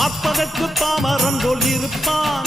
பார்ப்பதற்கு பாமரன் போல் இருப்பான்.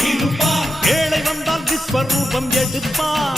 ஏழை வந்தால் விஸ்வரூபம் எடுப்பான்.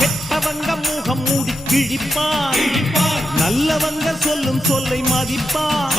கெட்டவங்க முகம் மூடி கிழிப்பான். நல்லவங்க சொல்லும் சொல்லை மதிப்பான்.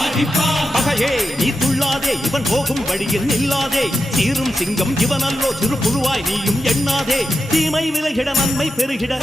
பகையே நீ துள்ளாதே இவன் போகும் வழியில் நில்லாதே. சீரும் சிங்கம் இவன் அல்லோ சிறு புழுவாய் நீயும் எண்ணாதே. தீமை விலகிட நன்மை பெருகிட.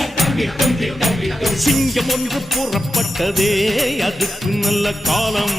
சிங்கம் ஒன்று கூறப்பட்டதே அதுக்கு நல்ல காலம்.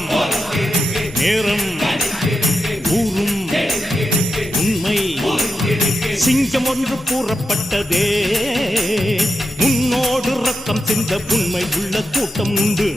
நேரம். சிங்கம் ஒன்று கூறப்பட்டதே. உன்னோடு ரத்தம் சிந்த உண்மை உள்ள கூட்டம் உண்டு.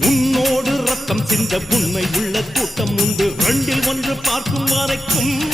உன்னோடு ரத்தம் சிந்த உண்மை உள்ள கூட்டம் உண்டு. ரெண்டில் ஒன்று பார்க்கும் வரைக்கும்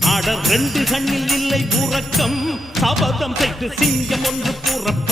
ஆட ரெண்டு கண்ணில் இல்லை உறக்கம். சபதம் செய்து சிங்கம் ஒன்று கூறப்பட்டதே.